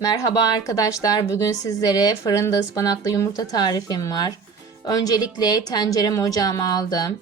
Merhaba arkadaşlar. Bugün sizlere fırında ıspanaklı yumurta tarifim var. Öncelikle tencerem ocağıma aldım.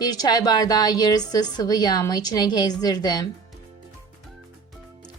Bir çay bardağı yarısı sıvı yağımı içine gezdirdim.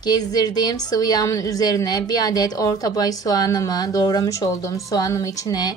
Gezdirdiğim sıvı yağımın üzerine bir adet orta boy soğanımı, doğramış olduğum soğanımı içine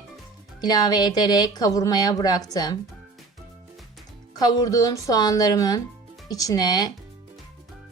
ilave ederek kavurmaya bıraktım. Kavurduğum soğanlarımın içine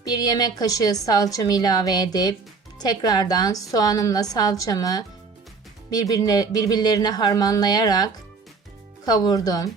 bir yemek kaşığı salçamı ilave edip tekrardan soğanımla salçamı birbirine, birbirlerine harmanlayarak kavurdum.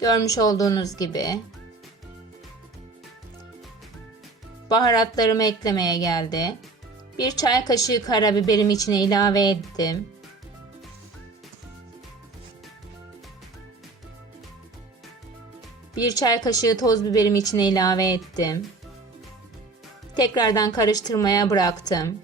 Görmüş olduğunuz gibi. Baharatlarımı eklemeye geldi. Bir çay kaşığı karabiberimi içine ilave ettim. Bir çay kaşığı toz biberimi içine ilave ettim. Tekrardan karıştırmaya bıraktım.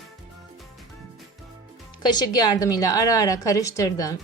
Kaşık yardımıyla ara ara karıştırdım.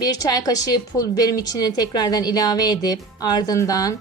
Bir çay kaşığı pul biberim içine tekrardan ilave edip ardından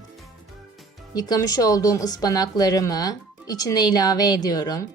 yıkamış olduğum ıspanaklarımı içine ilave ediyorum.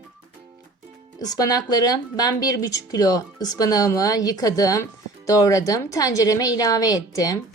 Ispanaklarım ben 1,5 kilo ıspanağımı yıkadım, doğradım, tencereme ilave ettim.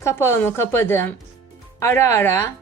Kapağımı kapadım. Ara ara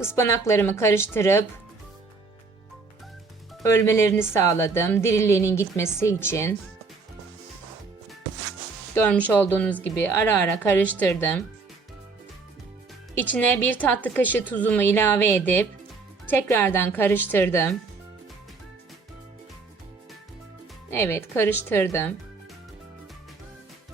ıspanaklarımı karıştırıp ölmelerini sağladım. Diriliğinin gitmesi için. Görmüş olduğunuz gibi ara ara karıştırdım. İçine bir tatlı kaşığı tuzumu ilave edip tekrardan karıştırdım. Evet karıştırdım.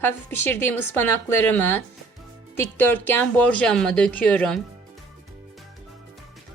Hafif pişirdiğim ıspanaklarımı dikdörtgen borcamıma döküyorum.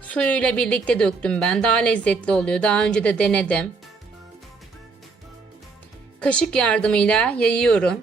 Suyuyla birlikte döktüm ben. Daha lezzetli oluyor. Daha önce de denedim. Kaşık yardımıyla yayıyorum.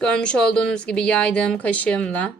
Görmüş olduğunuz gibi yaydığım kaşığımla.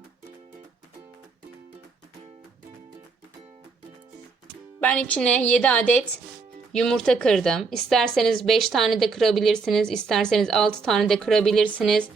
Ben içine 7 adet yumurta kırdım. İsterseniz 5 tane de kırabilirsiniz. isterseniz 6 tane de kırabilirsiniz.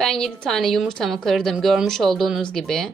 Ben 7 tane yumurtamı kırdım görmüş olduğunuz gibi.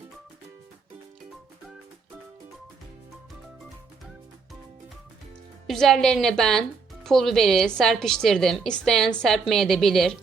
Üzerlerine ben pul biberi serpiştirdim. İsteyen serpmeye de bilir.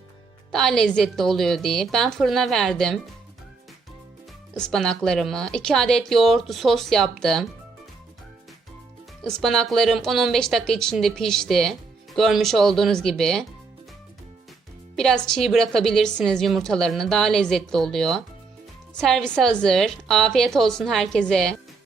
Daha lezzetli oluyor diye. Ben fırına verdim ıspanaklarımı. 2 adet yoğurtlu sos yaptım. Ispanaklarım 10-15 dakika içinde pişti. Görmüş olduğunuz gibi. Biraz çiğ bırakabilirsiniz yumurtalarını. Daha lezzetli oluyor. Servise hazır. Afiyet olsun herkese.